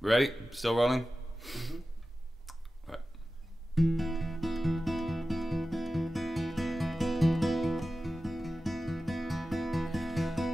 Ready? Still rolling? Mm-hmm. Right.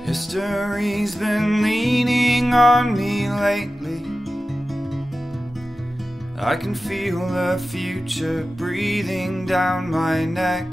History's been leaning on me lately. I can feel the future breathing down my neck.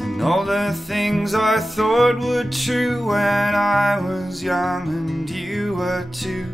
And all the things I thought were true when I was young and were too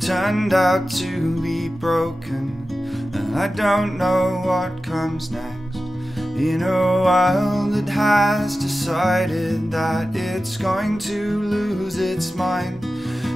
turned out to be broken. And I don't know what comes next. In a world that has decided that it's going to lose its mind.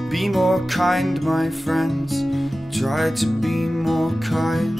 Be more kind, my friends. Try to be more kind.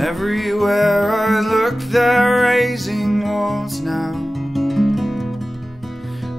Everywhere I look, they're raising walls now.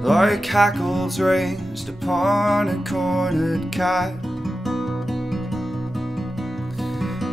Like hackles raised upon a cornered cat.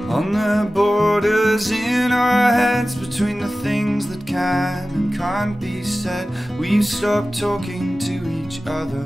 On the borders in our heads between the things that can and can't be said, we've stopped talking to each other.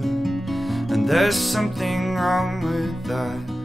And there's something wrong with that.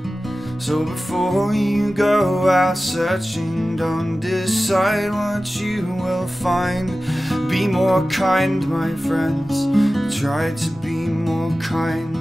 So before you go out searching, don't decide what you will find. Be more kind, my friends. Try to be more kind.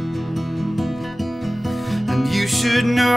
And you should know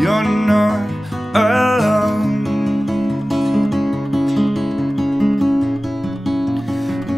you're not alone.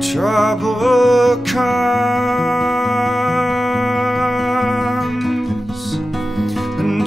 Trouble comes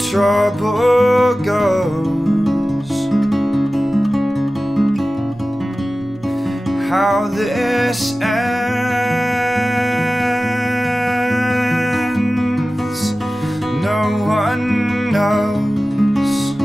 trouble goes. How this ends, no one knows.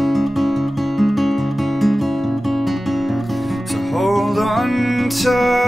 So hold on tight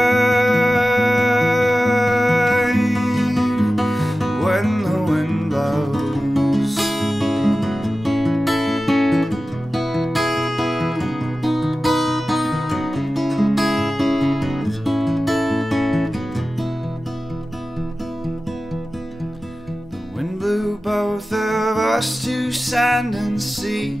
us to sand and sea.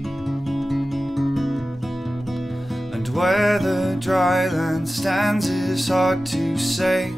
And where the dry land stands is hard to say.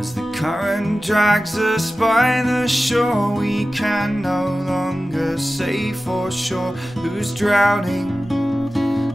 As the current drags us by the shore, we can no longer say for sure who's drowning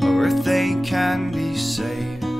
or if they can be saved.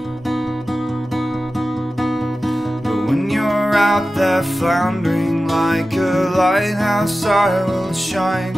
You're out there floundering like a lighthouse, I will shine.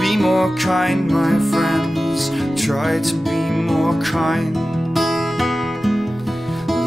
Be more kind, my friends. Try to be more kind.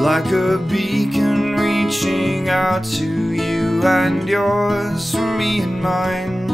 Like a beacon reaching out to you and yours from me and mine.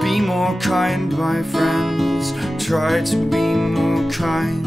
Be more kind, my friends. Try to be more kind.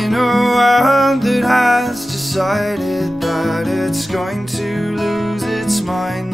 In a world that has decided that it's going to lose its mind,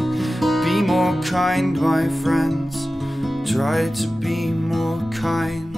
be more kind, my friends. Try to be more kind.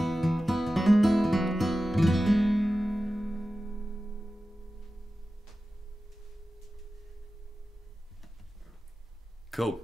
Cool.